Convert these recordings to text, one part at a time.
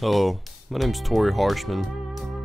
Hello, my name's Tori Harshman,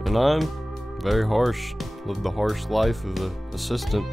and I'm very harsh. Live the harsh life of an assistant.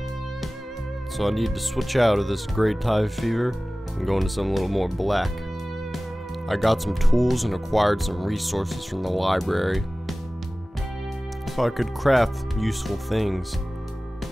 So I need to switch out of this gray tide fever and go into something a little more black. I got some tools and acquired some resources from the library so I could craft useful things.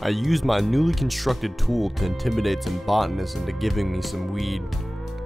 I used my newly constructed tool to intimidate some botanists into giving me some weed,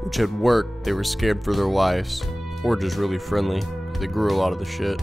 which had worked. They were scared for their lives, or just really friendly. They grew a lot of the shit.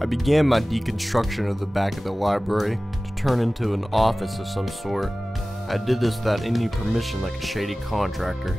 I began my deconstruction of the back of the library to turn into an office of some sort. I did this without any permission like a shady contractor.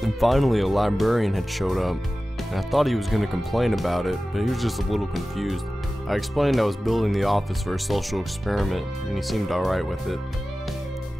Then finally a librarian had showed up, and I thought he was going to complain about it, but he was just a little confused. I explained I was building the office for a social experiment, and he seemed alright with it.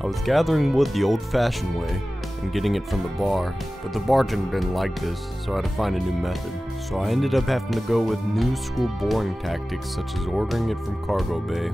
I was gathering wood the old fashioned way and getting it from the bar, but the bartender didn't like this, so I had to find a new method. So I ended up having to go with new school boring tactics such as ordering it from cargo bay.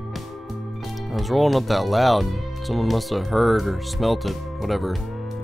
I was rolling up that loud, someone must have heard or smelt it, whatever,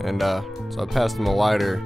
and uh, so I passed them a lighter.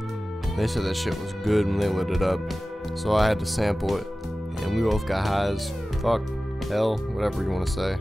They said that shit was good when they lit it up, so I had to sample it and we both got highs. Fuck, hell, whatever you want to say.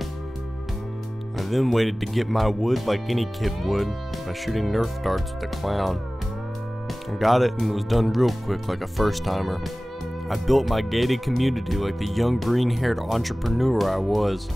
I then waited to get my wood like any kid would by shooting Nerf darts with the clown. I got it and was done real quick like a first timer. I built my gated community like the young green haired entrepreneur I was.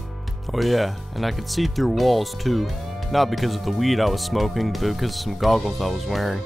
Oh, yeah, and I could see through walls too. Not because of the weed I was smoking, but because of some goggles I was wearing.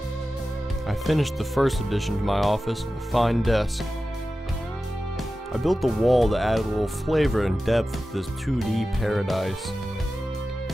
I finished the first addition to my office, a fine desk, I built the wall to add a little flavor and depth to this 2D paradise.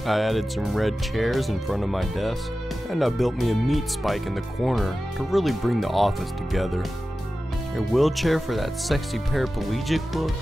I added some red chairs in front of my desk, and I built me a meat spike in the corner to really bring the office together. A wheelchair for that sexy paraplegic look,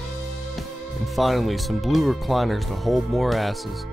and finally some blue recliners to hold more asses.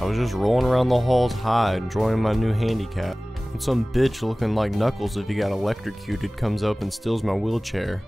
I was just rolling around the halls high enjoying my new handicap, when some bitch looking like Knuckles if he got electrocuted comes up and steals my wheelchair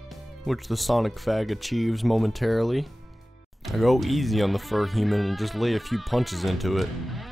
which the Sonic Fag achieves momentarily. I go easy on the fur human and just lay a few punches into it.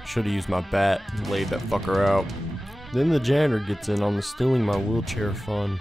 Should've used my bat and laid that fucker out. Then the janitor gets in on the stealing my wheelchair fun.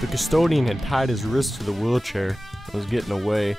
The custodian had tied his wrist to the wheelchair and was getting away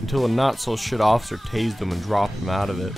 until a not so shit officer tased him and dropped him out of it.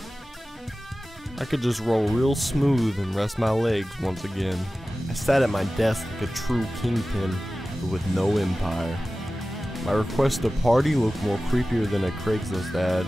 I could just roll real smooth and rest my legs once again. I sat at my desk like a true kingpin, but with no empire. My request to party looked more creepier than a Craigslist ad.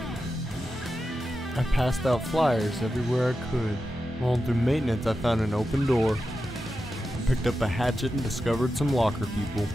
I passed out flyers everywhere I could. Rolling through maintenance, I found an open door. I picked up a hatchet and discovered some locker people.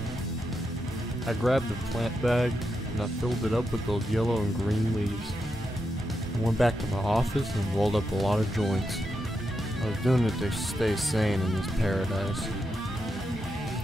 I grabbed a plant bag and I filled it up with those yellow and green leaves. I went back to my office and rolled up a lot of joints. I was doing it to stay sane in this paradise.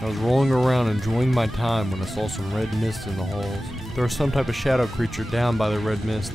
I was rolling around enjoying my time when I saw some red mist in the halls. There was some type of shadow creature down by the red mist.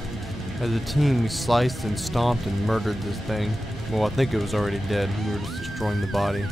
As a team, we sliced and stomped and murdered this thing. Well, I think it was already dead. We were just destroying the body,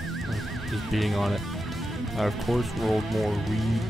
just beating on it. I, of course, rolled more weed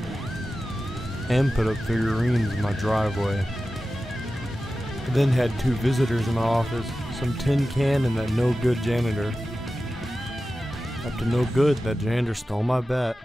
and put up figurines in my driveway. I then had two visitors in my office, some tin can and that no good janitor. Up to no good, that janitor stole my bat.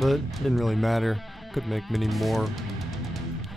But didn't really matter, could make many more.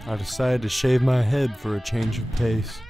I decided to shave my head for a change of pace.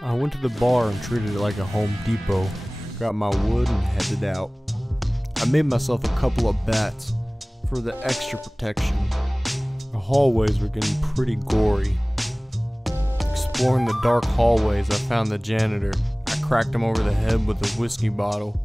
I went to the bar and treated it like a Home Depot, got my wood and headed out. I made myself a couple of bats for the extra protection. The hallways were getting pretty gory. Exploring the dark hallways, I found the janitor. I cracked him over the head with a whiskey bottle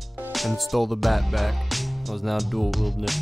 and stole the bat back. I was now dual wielding it.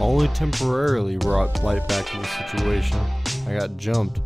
Only temporarily brought light back to the situation. I got jumped,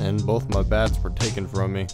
and both my bats were taken from me.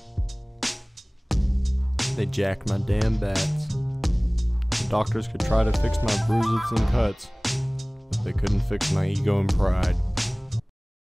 They jacked my damn bats. The doctors could try to fix my bruises and cuts, but they couldn't fix my ego and pride.